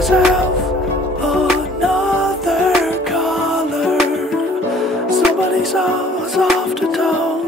myself another color. Somebody saw a softer tone.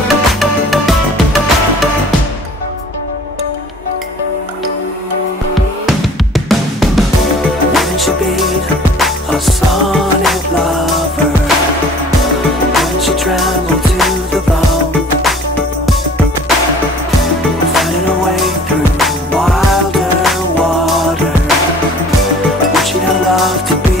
to be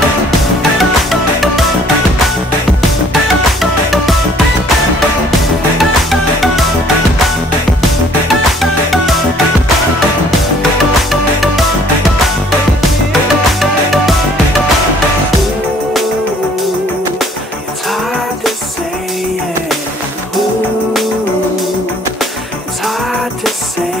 to say.